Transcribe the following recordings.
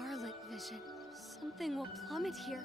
Scarlet vision. Something will plummet here.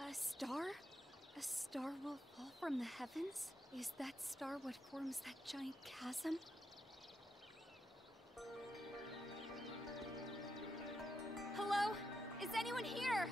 A star? A star will fall from the heavens? Is that star what forms that giant chasm? Hello? Is anyone here?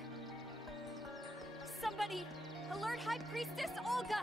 Somebody! Alert High Priestess Olga!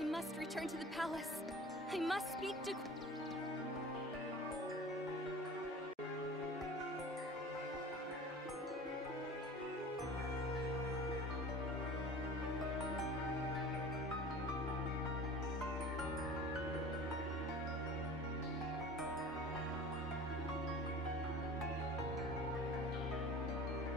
I must return to the palace. I must speak to...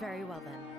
Very well then.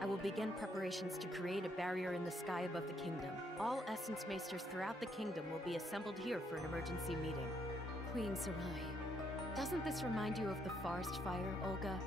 I will begin preparations to create a barrier in the sky above the kingdom. All Essence Maesters throughout the kingdom will be assembled here for an emergency meeting. Queen Sarai. Doesn't this remind you of the forest fire, Olga?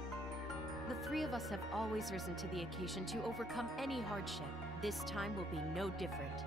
The three of us have always risen to the occasion to overcome any hardship. This time will be no different.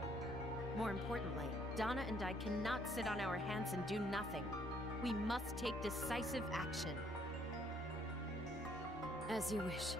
More importantly, Dana and I cannot sit on our hands and do nothing. We must take decisive action. As you wish.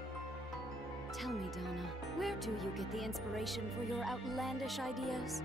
Tell me, Dana, where do you get the inspiration for your outlandish ideas?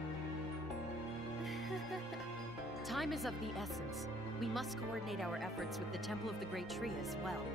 Time is of the essence. We must coordinate our efforts with the Temple of the Great Tree as well.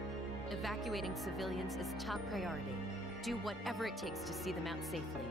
Evacuating civilians is top priority. Do whatever it takes to see them out safely.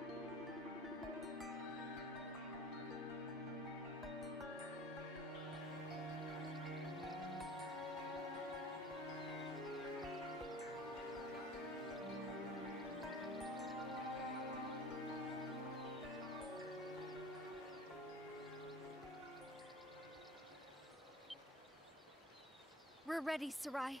We're ready, Sarai.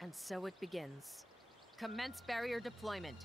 And so it begins. Commence barrier deployment.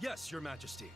Yes, Your Majesty.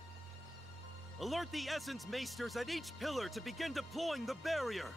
Alert the Essence Maesters at each pillar to begin deploying the barrier!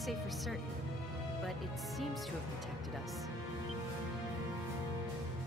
Say for certain, but it seems to have protected us.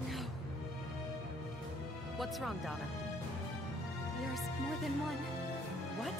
No. What's wrong, Dana? There's more than one. What?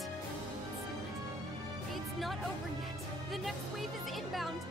It's not over yet. The next wave is inbound.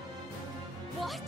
What?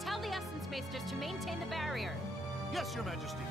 Tell the Essence Maesters to maintain the barrier. Yes, Your Majesty.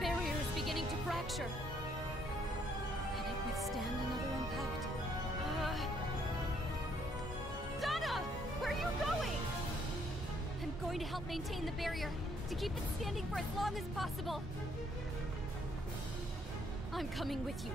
The beginning to fracture. Can it withstand another impact? Uh... Dana! Where are you going? I'm going to help maintain the barrier, to keep it standing for as long as possible. I'm coming with you.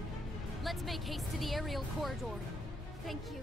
Let's make haste to the aerial corridor. Thank you.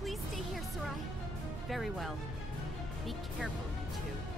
Please stay here, Sarai. Very well. Be careful, you two.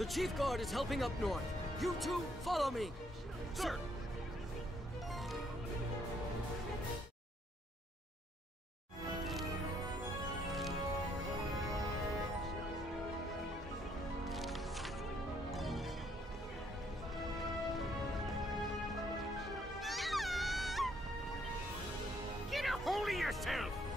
The Chief Guard is helping up north. You two, follow me. Sir!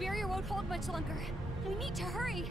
Barrier won't hold much longer. We need to hurry.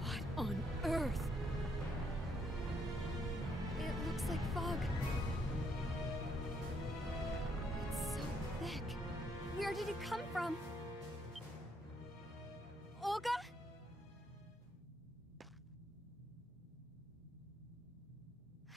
What on earth? It looks like fog. It's so thick. Where did it come from? Olga?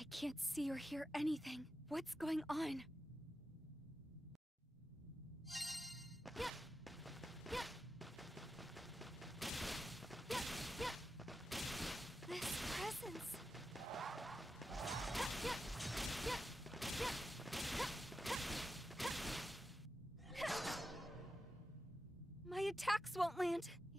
I can't see or hear anything. What's going on?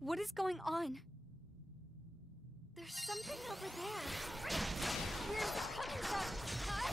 What is going on? There's something over there. Where's it coming from? Huh?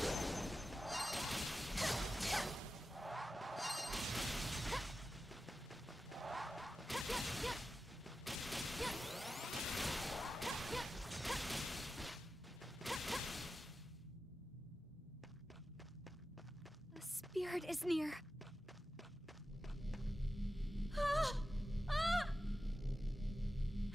Spirit is near.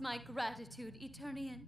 My gratitude, Eternian.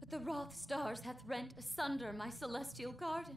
But the wroth stars hath rent asunder my celestial garden.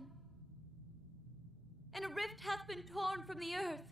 And a rift hath been torn from the earth.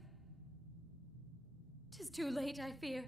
Tis too late, I fear.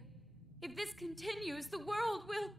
If this continues, the world will.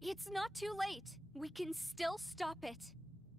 It's not too late. We can still stop it.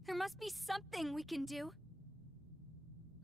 There must be something we can do.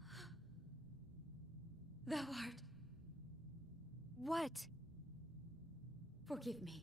Thou art. What? Forgive me.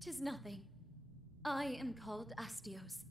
Tis nothing. I am called Astios.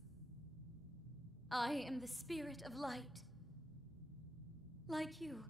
I am the spirit of light. Like you,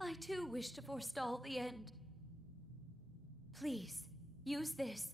I too wish to forestall the end. Please, use this.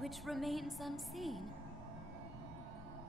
Which remains unseen.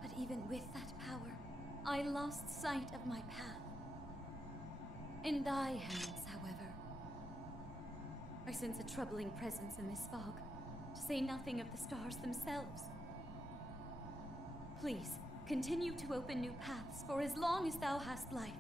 But even with that power, I lost sight of my path. In thy hands, however, I sense a troubling presence in this fog, to say nothing of the stars themselves. Please, Continue to open new paths for as long as thou hast life.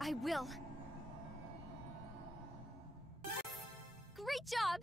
I will. Job!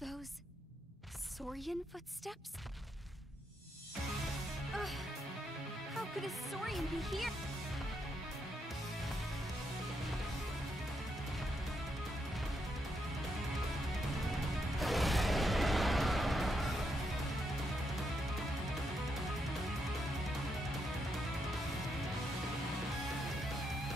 Those Saurian footsteps? Ugh, how could a Saurian be here?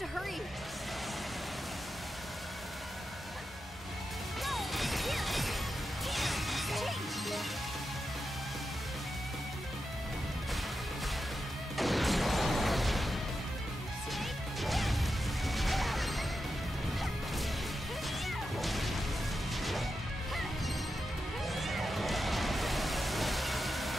Have to hurry.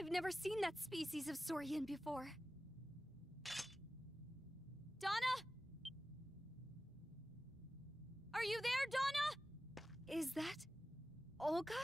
I've never seen that species of Saurian before. Dana? Are you you there, Dana? Is that Olga?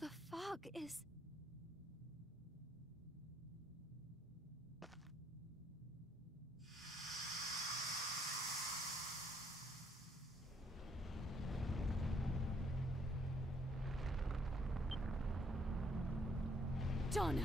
The fog is. Dana!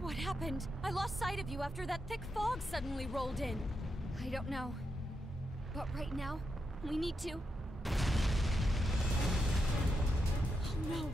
What happened? I lost sight of you after that thick fog suddenly rolled in. I don't know. But right now, we need to. Oh no!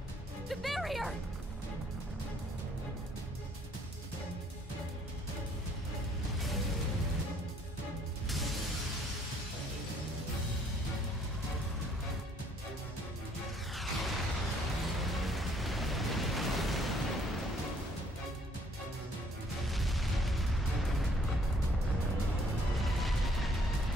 The barrier!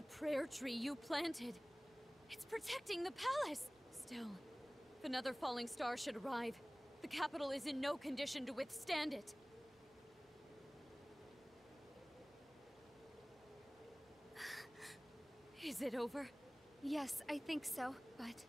The prayer tree you planted. It's protecting the palace. Still, if another falling star should arrive, the capital is in no condition to withstand it. Is it over? Yes, I think so, but.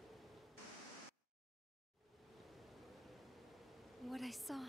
What I saw.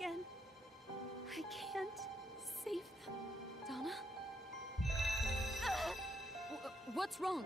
Again. I can't save them. Dana? What's wrong?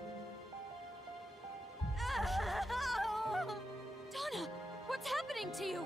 Dana, what's happening to you?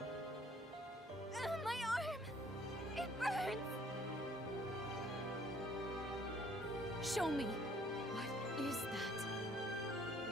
Uh, my arm! It burns! Show me. What is that?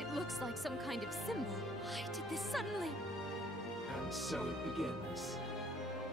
It looks like some kind of symbol. Why did this suddenly? And so it begins.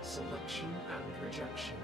Selection and rejection.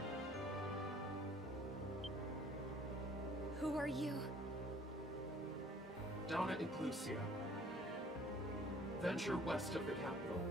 Who are you? Dana Iclucia. Venture west of the capital,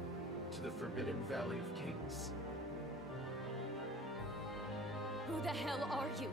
to the Forbidden Valley of Kings. Who the hell are you?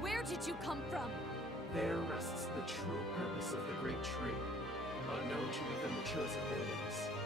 Where did you come from? There rests the true purpose of the Great Tree, unknown to even the chosen maidens.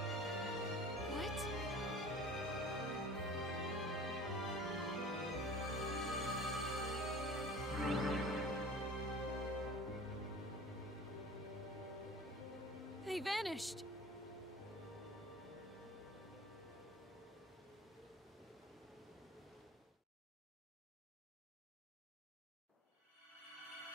They vanished.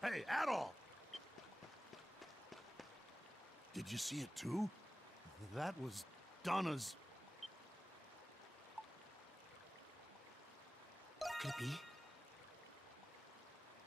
Hey, Adol! Did you see it too? That was Dana's. Could it be?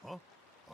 Huh? Uh,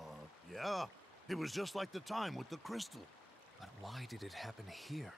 yeah. It was just like the time with the crystal. But why did it happen here?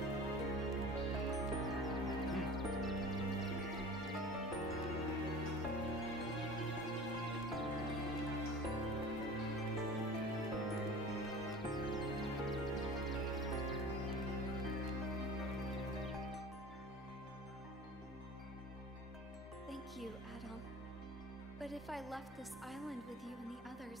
If I left this island with you and the others,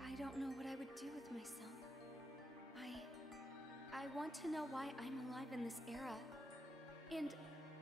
I don't know what I would do with myself. I. I want to know why I'm alive in this era. And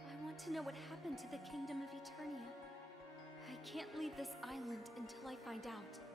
I want to know what happened to the Kingdom of Eternia. I can't leave this island until I find out.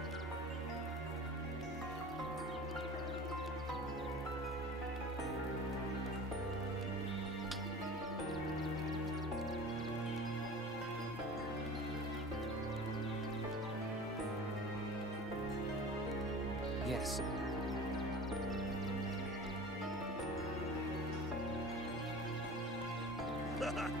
Ha ha ha!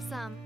Have some.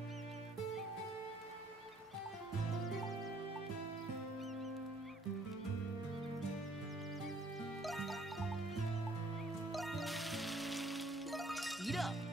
Eat up!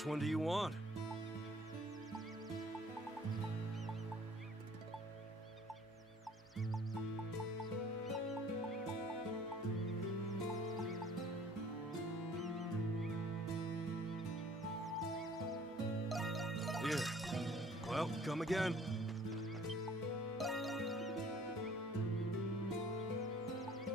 Which one do you want?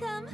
Welcome!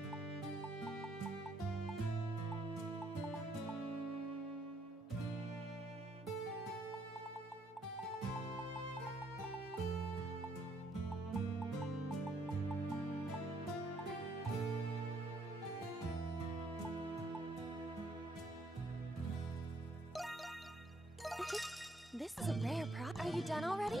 this is a rare prop. Are you done already?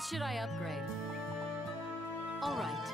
What should I upgrade? All right.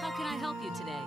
How can I help you today?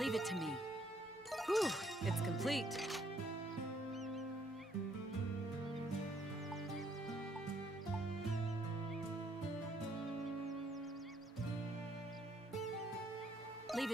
Leave it to me. Whew, it's complete.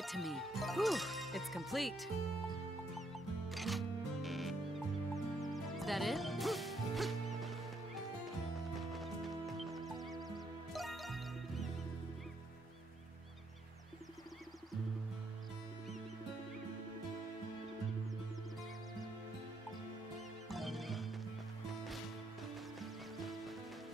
It to me. Whew, it's complete.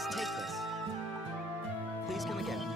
Please take this. Please come again.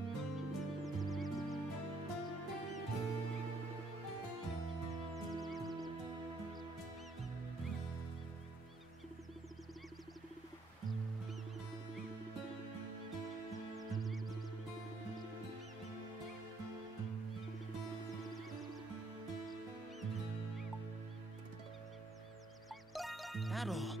Errol. All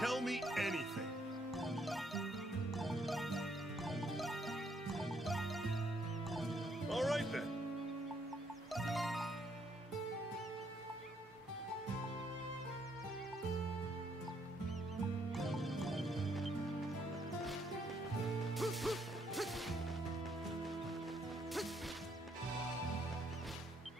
Tell me anything.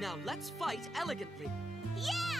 Now let's fight elegantly. Yeah!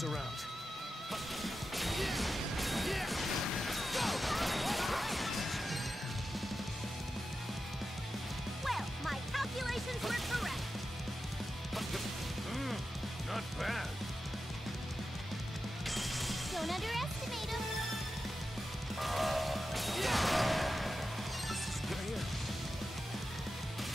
this around.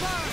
Burn!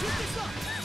Get this up!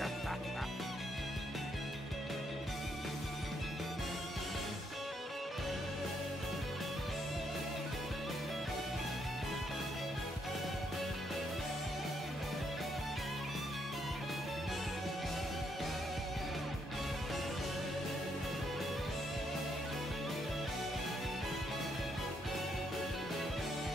やった。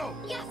Go! Yes,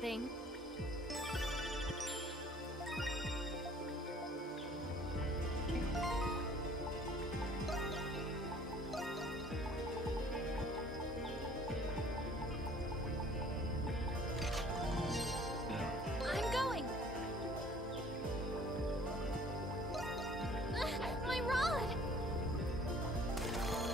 something.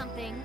Something.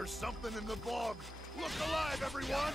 There's something in the bog! Look alive, everyone!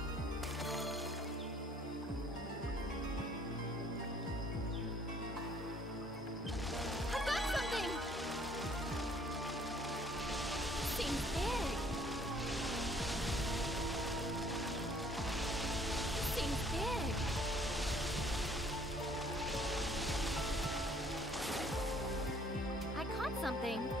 对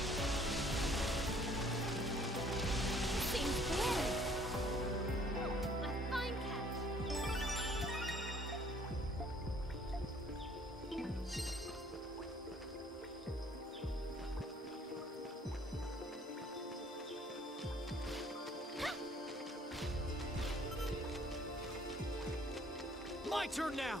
My turn now!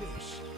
Fish.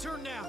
Turn now!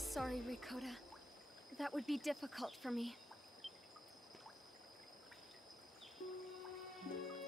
Sorry, Ricotta. That would be difficult for me.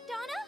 Dana?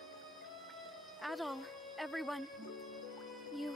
Adol, everyone. You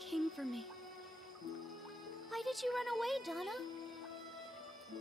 came for me. Why did you run away, Dana?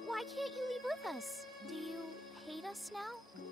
Why can't you leave with us? Do you hate us now?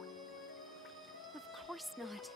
Of course not.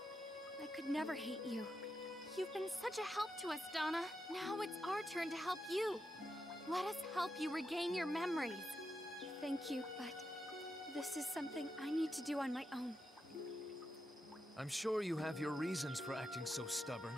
I could never hate you. You've been such a help to us, Dana. Now it's our turn to help you. Let us help you regain your memories. Thank you, but this is something I need to do on my own. I'm sure you have your reasons for acting so stubborn.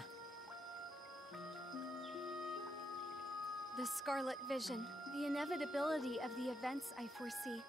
The Scarlet Vision, the inevitability of the events I foresee,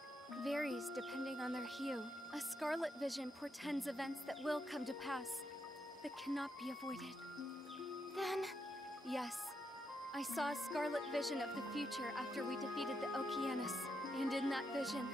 varies depending on their hue. A Scarlet Vision portends events that will come to pass, that cannot be avoided. Then, Yes, I saw a Scarlet Vision of the future after we defeated the Okeanos. And in that vision,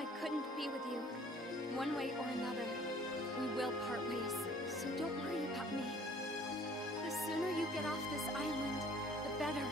I couldn't be with you. One way or another, we will part ways. So don't worry about me. The sooner you get off this island, the better.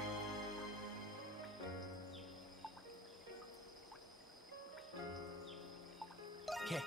Okay,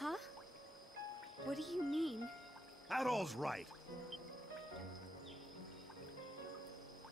Huh? What do you mean? Adol's right.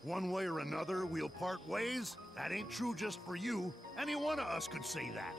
One way or another we'll part ways, that ain't true just for you. Any one of us could say that.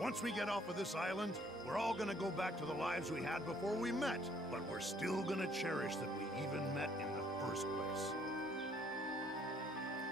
Once we get off of this island, we're all gonna go back to the lives we had before we met, but we're still gonna cherish that we even met in the first place.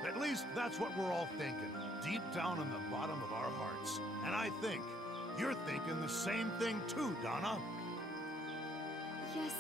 At least that's what we're all thinking, deep down in the bottom of our hearts. And I think you're thinking the same thing too, Dana. Yes,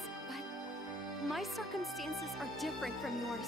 my circumstances are different from yours.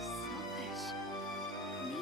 Selfish. Me?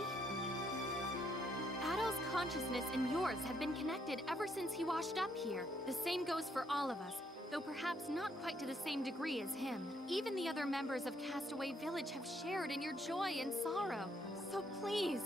Adol's consciousness and yours have been connected ever since he washed up here. The same goes for all of us, though perhaps not quite to the same degree as him. Even the other members of Castaway Village have shared in your joy and sorrow. So please,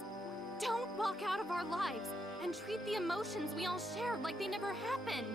don't walk out of our lives and treat the emotions we all shared like they never happened.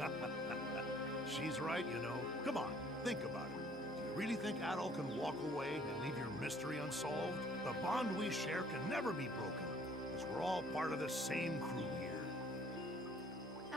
She's right, you know. Come on, think about it. Do you really think Adol can walk away and leave your mystery unsolved? The bond we share can never be broken, because we're all part of the same crew here.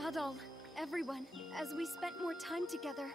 Adol, everyone, as we spent more time together,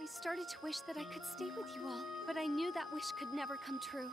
I started to wish that I could stay with you all, but I knew that wish could never come true.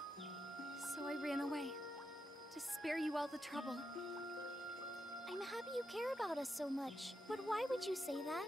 So I ran away, to spare you all the trouble. I'm happy you care about us so much, but why would you say that?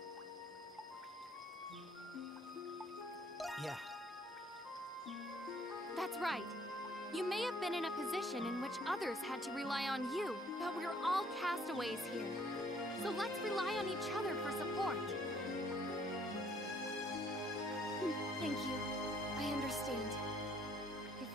Yeah. That's right. You may have been in a position in which others had to rely on you, but we're all castaways here. So let's rely on each other for support. Hmm, Thank you. I understand.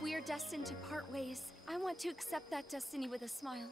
If we are destined to part ways, I want to accept that destiny with a smile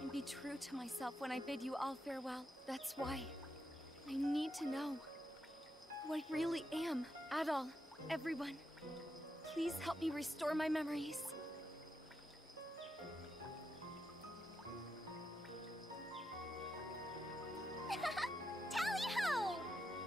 and be true to myself when I bid you all farewell. That's why I need to know who I really am. Adol, everyone, please help me restore my memories. Tally ho!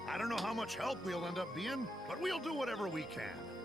I don't know how much help we'll end up being, but we'll do whatever we can.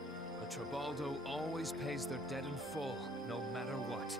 Tribaldo always pays their debt in full, no matter what.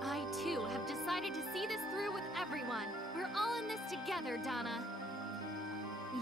I, too, have decided to see this through with everyone. We're all in this together, Dana.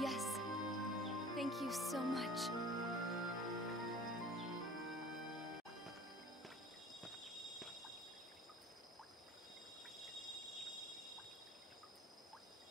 Yes. Thank you so much.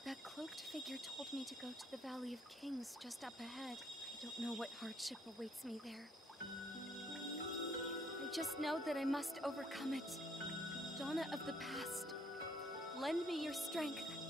That cloaked figure told me to go to the Valley of Kings just up ahead. I don't know what hardship awaits me there. I just know that I must overcome it. Dana of the past, lend me your strength.